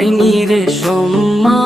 পাইনি রে সম্মান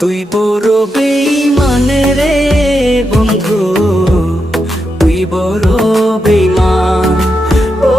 তুই বড় বেইমান রে বন্ধু, তুই বড় বেইমান ও,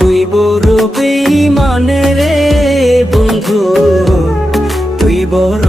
তুই বড় বেইমান রে বন্ধু, তুই বড়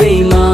বেইমান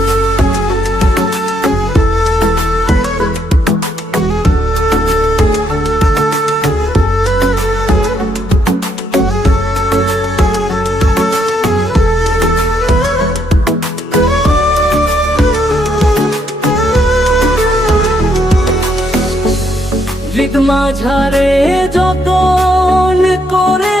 হৃদ মাঝারে যতন করে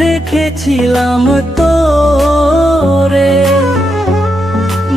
রেখেছিলাম তোরে।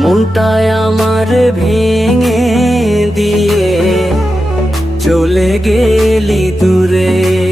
মনটায় আমার ভেঙে দিয়ে চলে গেলি দূরে।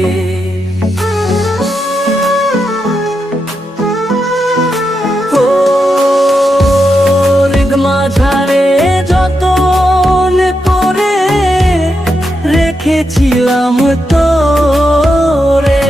রেখেছিলাম তোরে।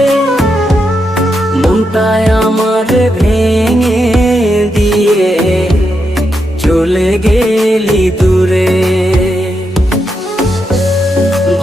মনটায় আমার ভেঙে দিয়ে চলে গেলি দূরে।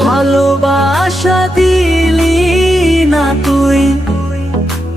ভালোবাসা দিলি না তুই,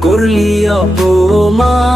করলি অপমান।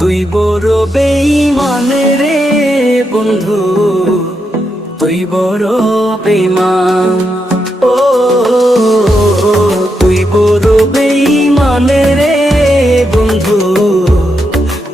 তুই বড় বেইমান রে বন্ধু তুই বড় বেইমান ও, তুই বড় বেইমান রে বন্ধু।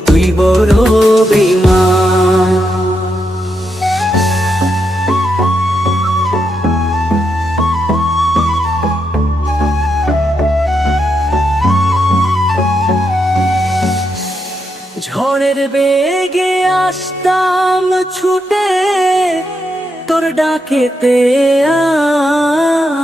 তুই বড় ঝড়ের বেগে আসতাম ছুটে তোর ডাকেতে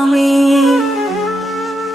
আমি।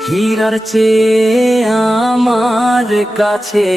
হীরার চেয়ে আমার কাছে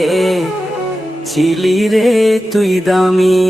ছিলি রে তুই দামি।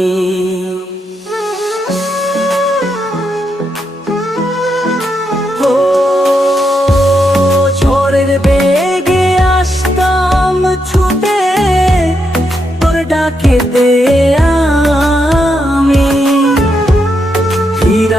ঝড়ের বেগে আসতাম ছুটে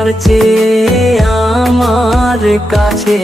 হীরার চেয়ে আমার কাছে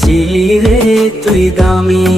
চিরে তুই দামি।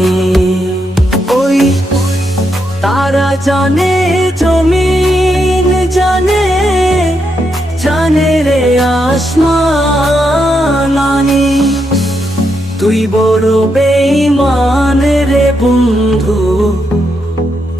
ওই তারা জানে জমিন, জানে জানে রে আসমানি তুই বড় বেইমান রে বন্ধু,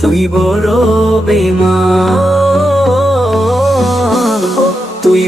তুই বড় বেইমান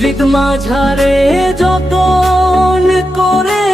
হৃদ মাঝারে যতন করে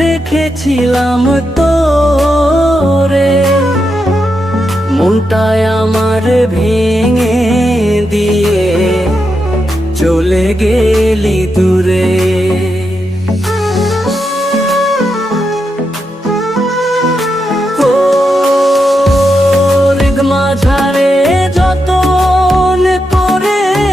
রেখেছিলাম তোরে। মনটায় আমার ভেঙে দিয়ে চলে গেলি দূরে।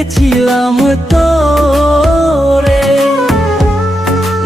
ভেবেছিলাম তোরে।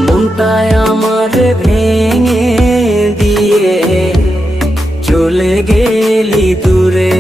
মনটায় আমার ভেঙে দিয়ে চলে গেলি দূরে।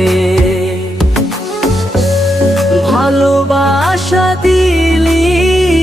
ভালোবাসা দিলি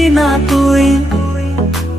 না তুই,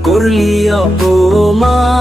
করলি অপমান।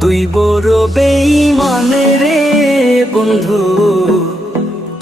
তুই বড় বেইমান রে বন্ধু।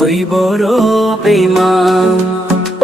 তুই বড় বেইমান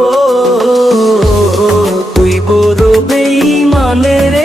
ও তুই বড় বেইমানের